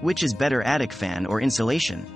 Which is better attic fan or insulation?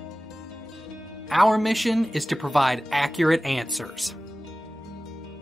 Our mission is to provide accurate answers.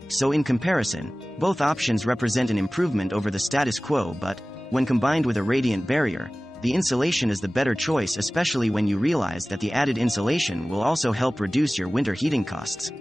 So in comparison, both options represent an improvement over the status quo but, when combined with a radiant barrier, the insulation is the better choice especially when you realize that the added insulation will also help reduce your winter heating costs.